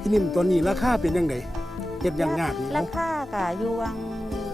พี่นิ่มตอนนี้ราคาเป็นยังไงเฮ็ดยังยากนี่ราเนาะคาก็อยู่วัง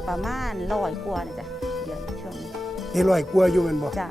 ประมาณร้อยกว่านี่จ้ะเดี๋ยวช่วงนี้เฮร้อยกว่าอยู่แม่นบ่จ้ะ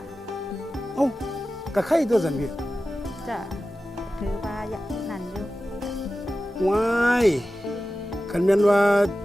เอ้าก็ไข่ตัวซั่นพี่จ้ะถือว่าอย่างนั้นอยู่ว้ายคันแม่นว่า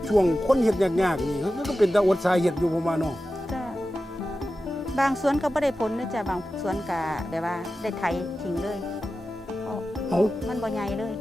ช่วงคนเฮ็ดยากๆนี่เขาก็เป็นตาอดสาเฮ็ดอยู่ประมาณเนาะจ้ะบางสวนก็บ่ได้ผลนะจ้ะบางสวนก็แบบว่าได้ไถทิ้งเลยออกเอ้ามันบ่ใหญ่เลย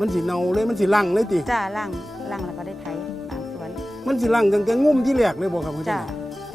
มันสิเน่าเลยมันสิลั่งเลยติจ้าล่างล่างแล้วก็ได้ไถบางสวนมันสิลั่งตั้งแต่งุ่มที่แรกเลยบ่ครับคุณจ้า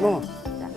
เนาะ จ้ะ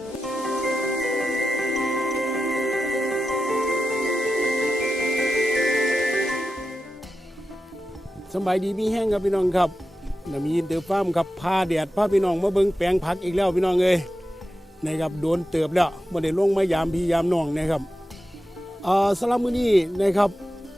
สำบายดีมีแห้งครับพี่น้องครับน่ะมีอินเตอร์ฟาร์มครับพาแดดพาพี่น้องมาเบิ่งแปลงผักอีกแล้วพี่น้องเอ้ยนะครับโดนเติบแล้วบ่ได้ลงมายามพี่ยามน้องนะครับเอ่อสำหรับมื้อนี้นะครับ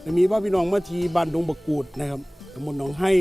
น่ะมีว่าพี่น้องมาที่บ้านดงบกกูดนะครับตำบลหนองไห้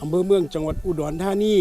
อำเภอเมืองจังหวัดอุดรธานี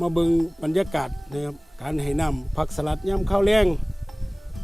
มาเบิ่งบรรยากาศนะครับการให้น้ำผักสลัดย่ำข้าวแรง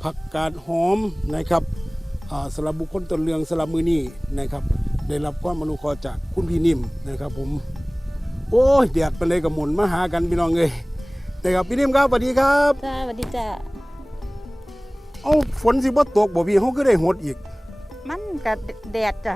ผักกาดหอมนะครับอ่าสำหรับบุคคลต้นเรืองสำหรับมื้อนี้นะครับ ได้รับความอนุเคราะห์จากคุณพี่นิ่มนะครับ ผม โอ้ยแดดไปเลยกับหมุนมาหากันพี่น้องเลยนะครับพี่นิ่มครับสวัสดีครับจ้าสวัสดีจ้าเอ้าฝนสิบ่ตกบ่พี่เขาก็ได้หดอีก มันก็แดดจ้ะ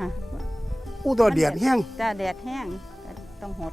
อู้ตัวแดดแห้งจ้าแดดแห้งก็ต้องหด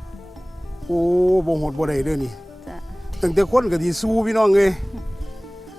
โอ้บ่หดบ่ได้เด้อนี่จ้ะตั้งแต่คนก็สิสู้พี่น้องเลย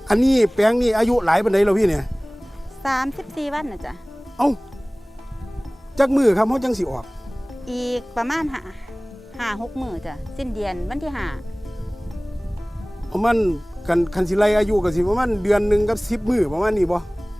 อันนี้แปลงนี่อายุหลายปานใดแล้วพี่เนี่ยสามสิบสี่วันนะจ้ะเอ้าจักมือครับเขาจังสิออก อีกประมาณห้าห้าหกมือจ้ะสิ้นเดือนวันที่ห้าประมาณกันคันสิไล่อายุก็สิประมาณเดือนหนึงกับ10มื้อประมาณนี้บ่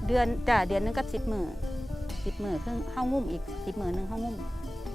เดือนจ้ะเดือนหนึงกับสิบมือ สิบมือครึ่งเข้างุ่มอีกสิบมือหนึ่งเข้างุ่ม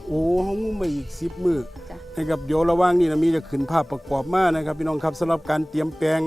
โอ้เฮางุ้มไปอีก10มื้อจ้ะ นะครับเดี๋ยวระหว่างนี้นะมีจะขึ้นภาพประกอบมานะครับพี่น้องครับสำหรับการเตรียมแปลง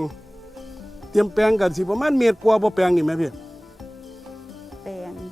เตรียมแปลงกันสิประมาณเมตรกว่าบ่แปลงนี่แม่พี่แปลงนี่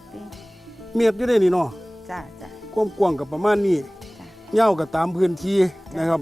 เมตรอยู่ได้นี่เนาะ จ้ะจ้ะ ความกว้างกับประมาณนี้จ้ะยาวกับตามพื้นที่จ้ะนะครับ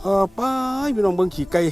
เออป้ายพี่น้องเบิ่งขี่ไก่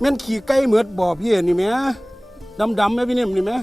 แม่นขี่ไก่เหมือดบ่พี่นี่แหม่ดำๆแม่พี่เนี่ยนี่แหม่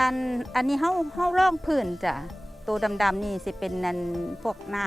อันอันนี้เฮาเฮาล่องพื้นจ้ะตัวดำๆนี่สิเป็นนันพวกน้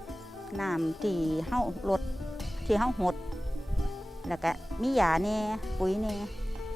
ำน้ำที่เฮาลดที่เฮาหด แล้วก็มีหญ้าแหน่ปุ๋ยแหน่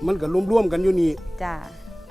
มันก็รวมๆกันอยู่นี่จ้ะ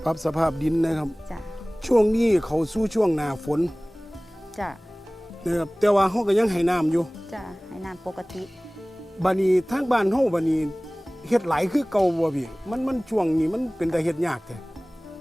ปรับสภาพดินนะครับ จ้ะช่วงนี้เขาสู่ช่วงหน้าฝนจ้ะนะครับแต่ว่าเฮาก็ยังให้น้ำอยู่จ้ะให้น้ำปกติบัดนี้ทางบ้านเฮาบัดนี้เฮ็ดหลายคือเก่าบ่พี่มันมันช่วงนี้มันเป็นแต่เฮ็ดยากแท้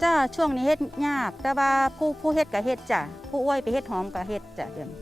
จ้ะช่วงนี้เฮ็ดยาก แต่ว่าผู้ผู้เฮ็ดก็เฮ็ดจ้ะผู้อ้วยไปเฮ็ดหอมก็เฮ็ดจ้ะเดี๋ยวนี้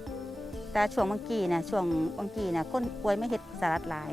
แต่ช่วงเมื่อกี้นะช่วงเมื่อกี้นะคนอวยไม่เฮ็ดสลัดหลาย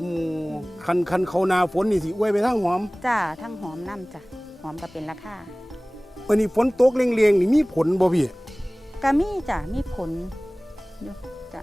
อืมคันคันเขาหนาฝนนี่สิอวยไปทางหอมจ้ะทั้งหอมน้ำจ้ะหอมก็เป็นราคาวันนี้ฝนตกเลียงๆนี่มีผลบ่พี่ก็มีจ้ะมีผลอยู่จ้ะ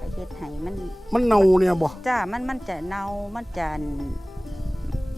ก็เฮ็ดให้มันมันเน่าเนี่ยบ่จ้ะมันมันจะเน่ามันจะ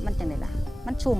มันจังไดล่ะ มันชุ่ม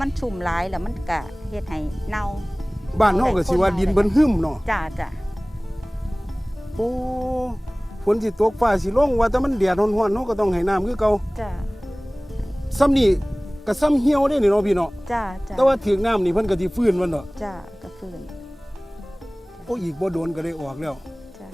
มันชุ่มหลายแล้วมันก็เฮ็ดให้เน่าบ้านเฮาก็สิว่าดินเบิ่นหึมเนาะจ้ะจ้ะโอ้ฝนสิตกฟ้าสิลงว่าแต่มันแดดร้อนๆเฮาก็ต้องให้น้ำคือเก่าจ้ะซ้ำนี่ก็ซ้ำเหี่ยวเด้นี่เนาะพี่เนาะจ้ะจ้ะแต่ว่าถึงน้ำนี่เพิ่นก็สิฟื้นมันเนาะจ้ะก็ฟื้นโอ้อีกบ่โดนก็ได้ออกแล้วจ้ะ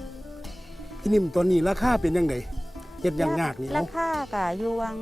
พี่นิ่มตอนนี้ราคาเป็นจังไดเฮ็ดยังยากนี่ราเนาะคาก็อยู่วัง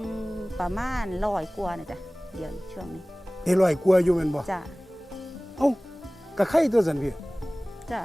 ประมาณร้อยกว่านะจ้ะ เดี๋ยวช่วงนี้เอ้ร้อยกว่าอยู่แม่นบ่จ้ะเอ้าก็ไข่ตัวซั่นพี่จ้ะ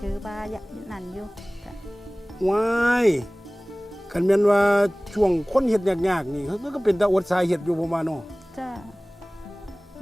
ถือว่าอย่างนั้นอยู่จ้ะว้ายคันแม่นว่าช่วงคนเฮ็ดยากๆนี่เขาก็เป็นตาอดสาเฮ็ดอยู่ประมาณเนาะจ้ะ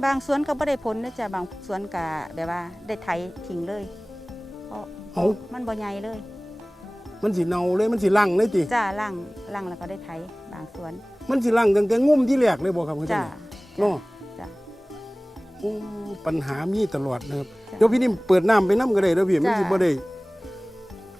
บางสวนก็บ่ได้ผลนะจ้ะบางสวนก็แบบว่าได้ไถทิ้งเลยเพราะเอ้ามันบ่ใหญ่เลย มันสิเน่าเลยมันสิลั่งเลยติจ้าล่างล่างแล้วก็ได้ไถบางสวน มันสิลั่งตั้งแต่งุ่มที่แรกเลยบ่ครับคุณจ้าเจ้า เนาะจ้าโอ้ปัญหามีตลอดนะครับจ้ะเดี๋ยวพี่นิ่มเปิดน้ำไปน้ำก็ได้เด้อพี่มันจ้ะ สิบ่ได้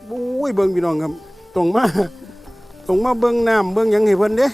โอ้ยเบิ่งพี่น้องครับตรงมาตรงมาเบิ่งน้ำเบิ่งหยังให้เพิ่นเด้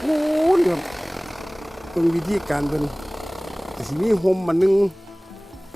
โอ้ยครับเบิ่งวิธีการเพิ่นก็สิมีห่มมันหนึง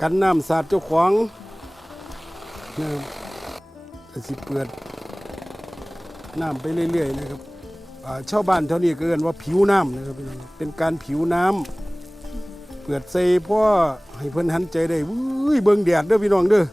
กันน้ำสาดเจ้าของนะครับก็สิเปิดน้ำไปเรื่อยๆนะครับอ่า ชาวบ้านเท่านี้ก็เอิ้นว่าผิวน้ำนะครับพี่น้องเป็นการผิวน้ำเปิดใส่พ่อให้เพิ่นหันใจได้วุ้ยเบิ่งแดดเด้อพี่น้องเด้อ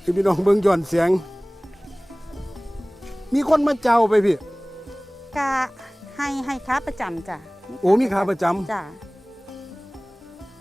ให้พี่น้องเบิ่งย้อนเสียง มีคนมาเจ้าไปพี่กะให้ให้ค้าประจำจ้ะโอ้มีขาประจำจ้ะ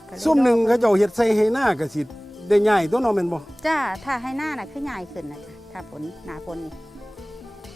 ก็เลยซุ่มหนึ่งเขาเจ้าเฮ็ดใส่ให้หน้าก็สิได้ง่ายตัวเนาะแม่นบ่จ้าถ้าให้หน้าน่ะคือใหญ่ขึ้นนะจ้ะถ้าฝนหนาฝนนี่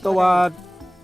แต่ว่า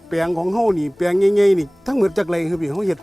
แปลงของเฮานี่แปลงใหญ่ๆนี่ทั้งหมดจักไรคือพี่เฮาเฮ็ด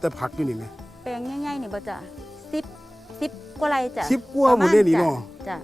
แต่ผักอยู่นี่แหมแปลงใหญ่ๆนี่บ่จ้ะสิบสิบกว่าไรจ้ะสิบกว่าหมดเด้นี่เนาะจ้ะ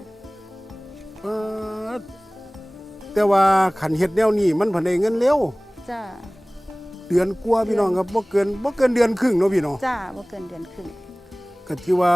ป๊าดแต่ว่าขันเฮ็ดแนวนี้มันพันได้เงินเร็วจ้ะเดือนกว่าพี่น้องครับบ่เกินบ่เกินเดือนครึ่งเนาะพี่น้องจ้ะบ่เกินเดือนครึ่งก็ถือว่า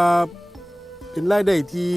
เป็นรายได้ที่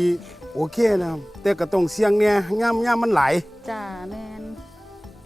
โอเคนะครับแต่ก็ต้องเสี่ยงแหน่ยามยามมันหลายจ้ะแม่น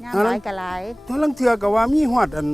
งามเอาหละลายก็หลายทั้งลังเทื่อก็ว่ามีฮอดอัน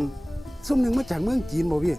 ซุ่มหนึงมาจากเมืองจีนบ่พี่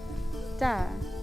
จ้ะ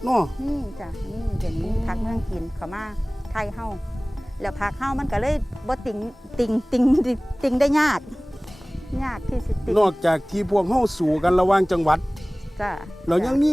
เนาะนี่จ้ะนี่เดี๋ยวนี้พักเมืองกินเขามาไทยเฮาแล้วพักเฮามันก็เลยบ่ติงติงติงติงติงได้ยากยากที่สิติงนอกจากที่พวกเฮาสู่กันระหว่างจังหวัดจ้ะเรายังมี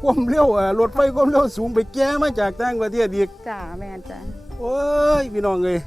ความเร็วเอ่อรถไฟความเร็วสูงไปแก้มาจากต่างประเทศอีกจ้ะแม่นจ้ะโอ้ยพี่น้องเอ้ย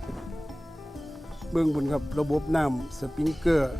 เบิ่งบุญครับระบบน้ำสปริงเกอร์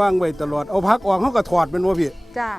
ว่างไว้ตลอดเอาพักออกเขาก็ถอดเป็นว่าพี่จ้า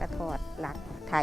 กระถอดหลักไถ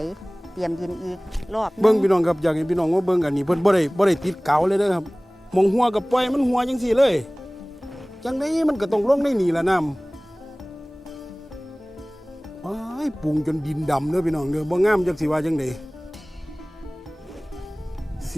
เตรียมยินอีกรอบหนึ่เบิ่งพี่น้องครับอยากให้พี่น้องว่าเบิ่งอันนี้เพิ่นบ่ได้บ่ได้ติดเกาเลยเด้อครับหมองหัวกับปล่อยมันหัวจังซี่เลยจังไดมันก็ต้องลงในนี่ล่ะน้ำอ้ายปรุงจนดินดำเด้อพี่น้องเด้อบ่งามจักสิว่าจังได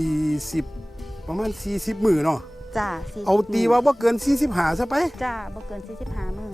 40 ประมาณ 40 มื้อเนาะจ้าสี่เอาตีว่าบ่เกิน45ซะไปจ้าบ่เกิน45มื้อ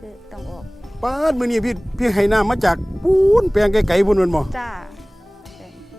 คือต้องออกปาดมื้อนี้พี่พี่ให้น้ำมาจากปูนแปลงไกลๆพุ่นแม่นบ่จ้า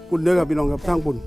พุ่นเด้อครับพี่น้องครับทางพุ่น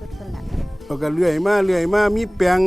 สุดคนละแล้วก็เลื่อยมาเลื่อยมามีแปลง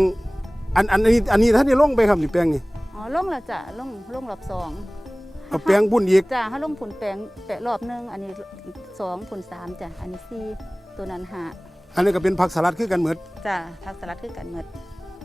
อันอันอันนี้อันนี้ท่านได้ลงไปครับนี่แปลงนี่อ๋อลงแล้วจ้ะลงลงรอบสองเอาแปลงพุ่นอีกจ้าเฮาลงผลแปลงแปะรอบหนึงอันนี้สองผลสามจ้ะอันนี้สี่ตัวนั้นห้าอันนี้ก็เป็นผักสลัดคือกันเหมือนจ้าทักสลัดคือกันหมด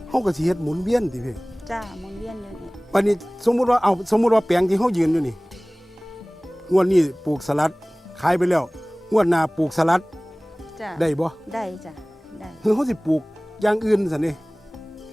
เฮาก็สิเฮ็ดหมุนเวียนติพี่ จ้าหมุนเวียนอยู่นี่วันนี้สมมุติว่าเอาสมมุติว่าแปลงที่เฮายืนอยู่นี่งวดนี้ปลูกสลัดขายไปแล้วงวดหน้าปลูกสลัดจ้าได้บ่ได้จ้ะได้คือเฮาสิปลูกอย่างอื่นซั่นนี่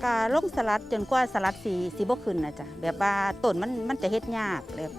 กาลงสลัดจนกว่าสลัดสีสีบ่ขึ้นนะจ้ะแบบว่าต้นมันมันจะเฮ็ดยากแบบ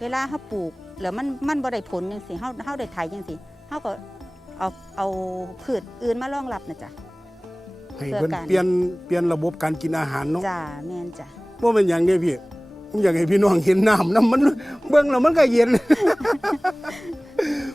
เวลาเฮาปลูกแล้วมันมันบ่ได้ผลจังซี่เฮาเฮาได้ไถจังซี่เฮาก็เอาเอาพืชอื่นมารองรับนะจ้ะ ให้เพื่อเพิ่นการเปลี่ยนเปลี่ยนระบบการกินอาหารเนาะจ้าแม่นจ้ะบ่เป็นหยังเด้พี่ผมอยากให้พี่น้องเห็นน้ำน้ำมันเบิ่งแล้วมันก็เย็น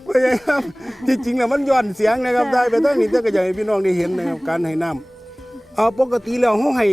ว่าไงครับที่จริงแล้วมันย้อนเสียงนะครับได้ไปตั้งนี้แต่ก็อยากให้พี่น้องได้เห็นนะครับการให้น้ำเอาปกติแล้วเฮาให้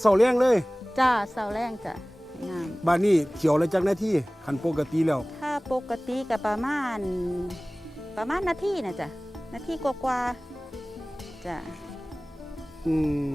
เสาแรงเลยจ้าเสาแรงจ้ะงามบ้านนี้เขียวแล้วจักหน้าที่คันปกติแล้วถ้าปกติก็ประมาณประมาณนาทีนะจ้ะนาทีกว่าๆจ้ะ อืม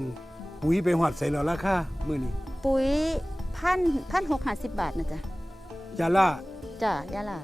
ปุ๋ยไปหอดใส่แล้วราคามื้อนี้ปุ๋ยพันพันหกห้าสิบบาทนะจ้ะยาล่าจ้ายาล่า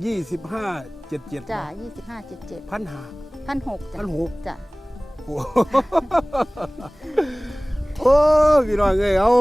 25 77จ้ายี่สิบห้าเจ็ดเจ็ดพันหาพันหกจ้ะพันหกจ้ะโอ้โอ้พี่น้องเอ้ยเอา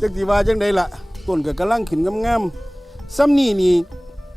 จักสิว่าจังไดล่ะต้นก็กำลังขึ้นงามๆซ้ำนี่นี่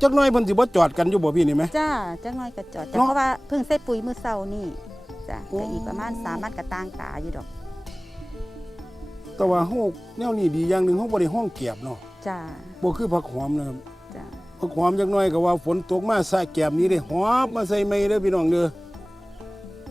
จักหน้อยเพิ่นสิบ่จอดกันอยู่บ่พี่นี่ไหม จ้าจังน้อยกระจอดจ้ะเนาะ เพราะว่าเพิ่งใส่ปุ๋ยมือเศร้านี่ จ้ะโอ้ก็อีกประมาณสามมัดกระตางตาอยู่ดอกแต่ว่าเฮาแนวนี้ดีอย่างหนึงเฮาบ่ได้ห้องเก็บเนาะจ้าบ่คือผักหอมนะครับจ้าผักหอมจักหน้อยก็ว่าฝนตกมาใส่แก็บนี้ได้หอบมาใส่ไม้เด้อพี่น้องเด้อ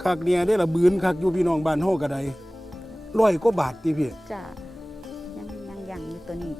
คักเนี่ยได้ละบืนคักอยู่พี่น้องบ้านเฮาก็ได้ร้อยกว่าบาทติพี่จ้ายังยังยังอยู่ตัวนี้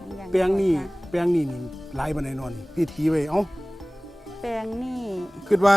ยังยังแปลงนี่จ้ะแปลงนี่นี่หลายปานใดนอนนี่พี่ตีไว้เอ้าแปลงนี่คิดว่า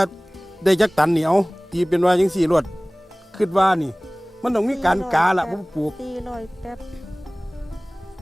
ได้จักตันนี่เอา ตีเป็นว่าจังสี่รวดคิดว่านี่ มันต้องมีการกาละผู้ปลูกตีลอยแป๊บ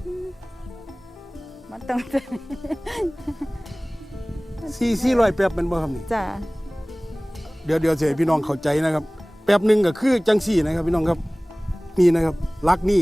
อืมมันต้องสี่สี่ร้อยแป๊บเป็นบ่ครับนี่จ้าเดี๋ยวเดี๋ยวเสียพี่น้องเข้าใจนะครับ แป๊บหนึ่งก็คือจังสี่นะครับ พี่น้องครับนี่นะครับลักนี่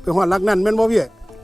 เป็นหัวลักนั่นแม่นบ่พี่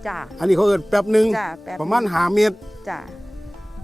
จ้าอันนี้เขาเอิ้นแป๊บหนึ่งจ้าแป๊บประมาณหาเมตรจ้า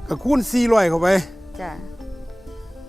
ก็คูณสี่ร้อยเข้าไปจ้า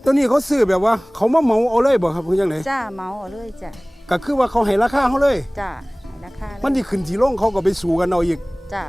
ตัวนี้เขาซื้อแบบว่า เขามาเหมาเอาเลยบ่ครับคือจังไดจ้าเมาเอาเลยจ้าก็คือว่าเขาให้ราคาเขาเลย จ้าให้ราคาเลยมันที่ขึ้นสีลงเขาก็ไปสู่กันเอาอีกจ้า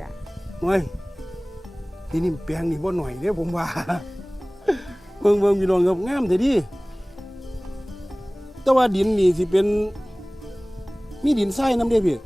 จ้าเฮ้ยที่นี่แปลงนี่บ่หน่อยเด้อผมว่าผบิ่งเบิ่งพี่น้องครับงามแต่ดีแต่ว่าดินนี่สิเป็นมีดินทรายน้ำเด้พี่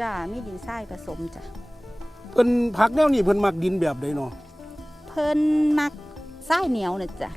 จ้ามีดินทรายผสมจ้ะเพิ่นผักแนวนี้เพิ่นมักดินแบบใดเนาะเพิ่นมักทรายเหนียวน่ะจ้ะ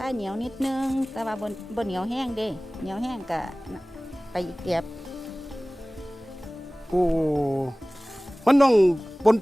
ทราเหนียวนิดนึง แต่ว่าบนบนเหนียวแห้งเด้เหนียวแห้งก็ไปเก็บโอ้มันต้อง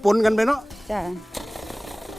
ปนๆกันไปเนาะจ้ะ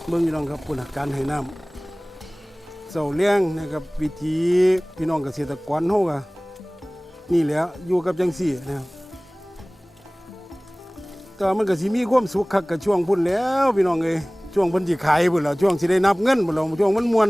เบิ่งพี่น้องครับพุ่นน่ะการให้น้ำเสาเลี้ยงนะครับวิธีพี่น้องเกษตรกรเฮาก็นี่แหละอยู่กับจังซี่นะครับแต่มันก็สิมีความสุขคักกับช่วงพุ่นแล้ว พี่น้องเอ้ยช่วงเพิ่นสิขายพุ่นแล้วช่วงสิได้นับเงินพุ่นแล้วช่วงมันมวน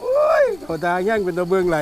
โอ้ยเขาตาแย่งเป็นตะเบิงไหล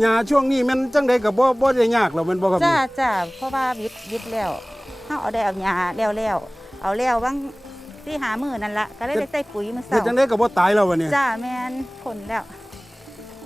หญ้าช่วงนี้มันจังไดก็บ่บ่ได้ยากหรอกแมันบ่ครับจ้านี่จ้าเพราะว่าวิดวิดแล้วเฮาเอาได้เอาหญ้าแล้วแล้วเอาแล้วบางที่หามือนั่นละก็เลยได้ใส่ปุ๋ยมื้อเฮ็เช้าดจังไดก็บ่ตายแล้ววันนี้จ้าแม่นคนแล้ว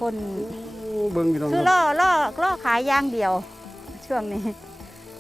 คนโอ้เบิ่งพี่น้องคือครับล่อล่อล่อขายอย่างเดียว ช่วงนี้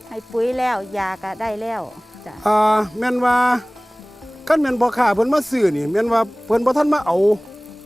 ให้ปุ๋ยแล้วยาก็ได้แล้ว จ้ะ อ่าแม่นว่าคันแม่นบ่ค้าเพิ่นมาซื้อนี่แม่นว่าเพิ่นบ่ทันมาเอา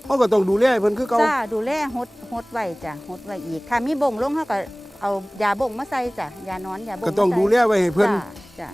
เฮาก็ต้องดูแลเพิ่นคือเก่าจ้าดูแลหดหดไว้จ้ะหดไว้อีกถ้ามีบ่งลงเขาก็เอายาบ่งมาใส่จ้ะยานอนยาบ่งก็ต้องมาใส่ดูแลไว้ให้เพิ่นจ้ะจ้ะ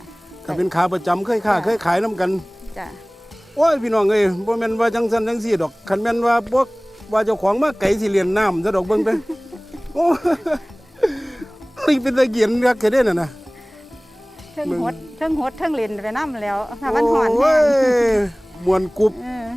ก็เป็นขาประจำเคยค้าจ้ะ เคยขายนํกัน จ้ะโอ้ยพี่น้องเอ้ยบ่แม่นว่าจังซั่นจังซี่ดอกคันแม่นว่าพวกว่าเจ้าของมาไก่สิเรียนน้ำซะดอกเบิ่งไปโอ้นี่เป็นตะเกียนรักแค่เด้น่ะนะ เทิงมึงหดเทิงหดเทิงเล่นไปน้ำแล้วถ้ามันหอนโอ้แห้ยงมวนกรุบเออ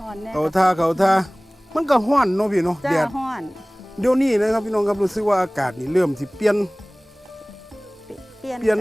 หอนแน่เขาท่าเขาท่ามันก็ฮ้อนเนาะพี่เนาะจ้าแดดหอนเดี๋ยวนี้นะครับพี่น้องครับรู้สึกว่าอากาศนี่เริ่มสิเปลี่ยนเปลี่ยนเปลี่ยน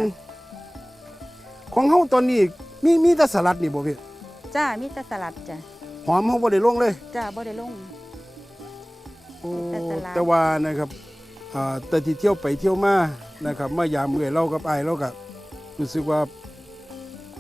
ของเฮาตอนนี้มีมีแต่สลัดนี่บ่พี่จ้ามีแต่สลัดจ้ะหอมเฮาบ่ได้ลงเลยจ้าบ่ได้ลง โอ้แต่สลัด แต่ว่านะครับอ่าแต่ที่เที่ยวไปเที่ยวมา นะครับมายามเอื้อยเรากับอ้ายเราก็รู้สึกว่า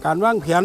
การวางแผน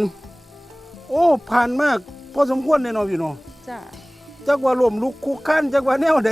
โอ้ผ่านมากพอสมควรเลยเนาะพี่เนาะจ้าจักว่าล่มลุกคุกคันจักว่าแนวใด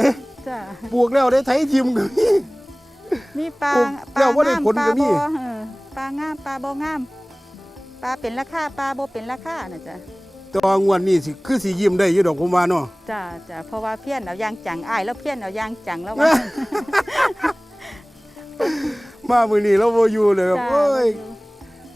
จ้าปลูกแล้วได้ไถทิมก็มีมีปลาโอ้ปเดี๋ลายวบ่ได้งามผลปลาก็มีบ่เออปลางามปลาบ่งามปลาเป็นราคาปลาบ่เป็นราคาน่ะจ้ะแต่ว่างวดนี้สิคือสิยิ้มได้อยู่ดอกผมว่าเนาะจ้าจ้าเพราะว่าเพี้ยนเอายางจังอ้ายแล้วเพี้ยนเอายางจังแล้วว่า มามื้อนี้เราบ่อยู่เลยครับจ้า โอ้ย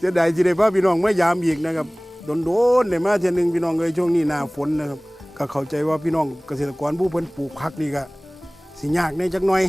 จะได้สิได้พาพี่น้องมายามอีกนะครับโดนๆได้มาเทื่อหนึงพี่น้องเอ้ยช่วงนี้หน้าฝนนะครับ ก็เข้าใจว่าพี่น้องเกษตรกรผู้เพิ่นปลูกผักนี่ก็สิยากในจักหน่อย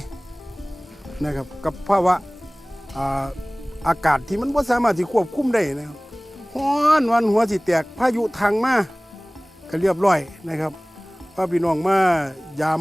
นะครับ กับภาวะอ่าอากาศที่มันบ่สามารถที่ควบคุมได้นะครับฮ้อนวันหัวสิแตกพายุทางมาก็เรียบร้อยนะครับพาพี่น้องมายาม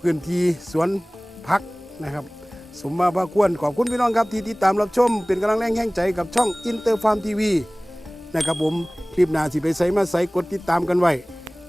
พื้นที่สวนผักนะครับ สมมาพระควรขอบคุณพี่น้องครับที่ติดตามรับชม เป็นกำลังแรงแห่งใจกับช่องอินเตอร์ฟาร์มทีวีนะครับผมคลิปหน้าสิไปใส่มาใส่กดติดตามกันไว้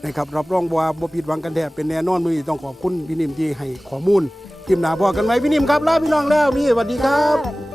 นะครับรับรองว่าบ่ผิดหวังกันแทบเป็นแน่นอนมือต้องขอบคุณพี่นิ่มที่ให้ข้อมูลคลิปหน้าพอกันไหมพี่นิ่มครับลาพี่น้องแล้วนี่สวัสดีครับ